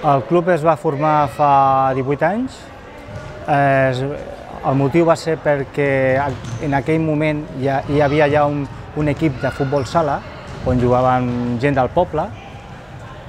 El club es va formar fa 18 anys. El motiu va ser perquè en aquell moment ja, hi havia ja un, un equip de futbol sala on jugaven gent del poble.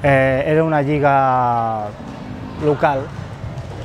Eh, era una lliga local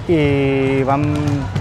i vam,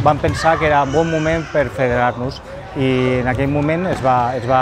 vam pensar que era un bon moment per federar-nos i en aquell moment es va, es va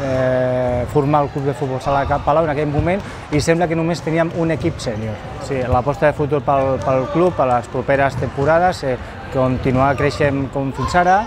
eh, formar el club de futbol sala de Palau en aquell moment i sembla que només teníem un equip sènior. Sí, L'aposta de futur pel, pel club a les properes temporades eh, continuar creixent com fins ara,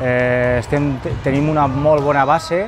eh, estem, tenim una molt bona base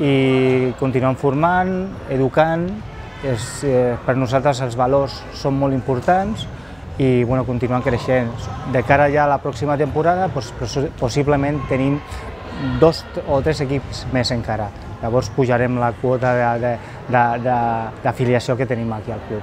i continuem formant, educant, és, eh, per nosaltres els valors són molt importants i bueno, continuem creixent. De cara ja a la pròxima temporada, doncs, possiblement tenim dos o tres equips més encara. Llavors pujarem la quota d'afiliació que tenim aquí al club.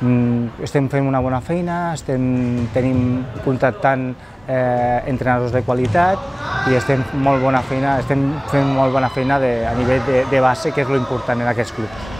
Mm, estem fent una bona feina, estem tenim contractant eh, entrenadors de qualitat i estem molt bona feina, estem fent molt bona feina de, a nivell de, de base, que és lo important en aquests clubs.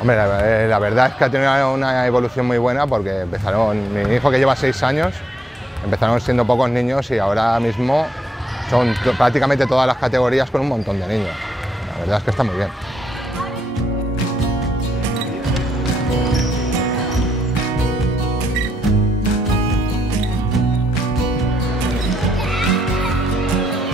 Hombre, la, verdad es que ha tenido una evolución muy buena porque empezaron, mi hijo que lleva seis años, empezaron siendo pocos niños y ahora mismo son prácticamente todas las categorías con un montón de niños. La verdad es que está muy bien.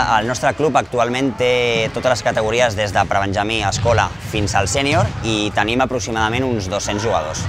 El nostre club actualment té totes les categories des de prebenjamí, escola, fins al sènior i tenim aproximadament uns 200 jugadors.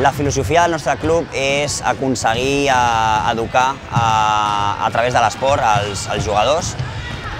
La filosofia del nostre club és aconseguir eh, educar a, eh, a través de l'esport els, els jugadors,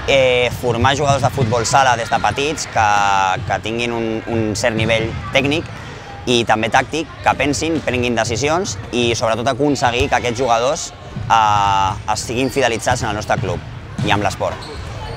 eh, formar jugadors de futbol sala des de petits que, que tinguin un, un cert nivell tècnic i també tàctic, que pensin, prenguin decisions i sobretot aconseguir que aquests jugadors eh, estiguin fidelitzats en el nostre club i amb l'esport.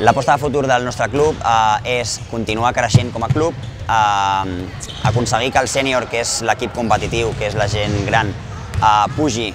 L'aposta de futur del nostre club eh, és continuar creixent com a club, eh, aconseguir que el sènior, que és l'equip competitiu, que és la gent gran, eh, pugi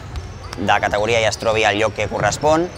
de categoria i es trobi al lloc que correspon,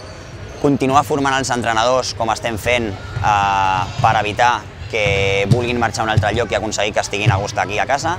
continuar formant els entrenadors com estem fent eh, per evitar que vulguin marxar a un altre lloc i aconseguir que estiguin a gust aquí a casa,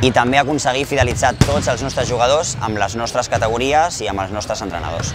i també aconseguir fidelitzar tots els nostres jugadors amb les nostres categories i amb els nostres entrenadors.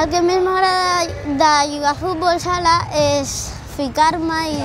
El que més m'agrada de jugar a futbol sala és ficar-me i,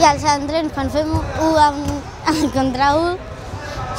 i els entrens, quan fem un amb, contra un,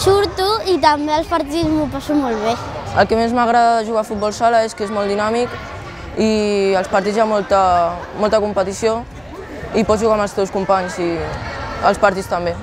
surto i també els partits m'ho passo molt bé. El que més m'agrada jugar a futbol sala és que és molt dinàmic i als partits hi ha molta, molta competició i pots jugar amb els teus companys i els partits també.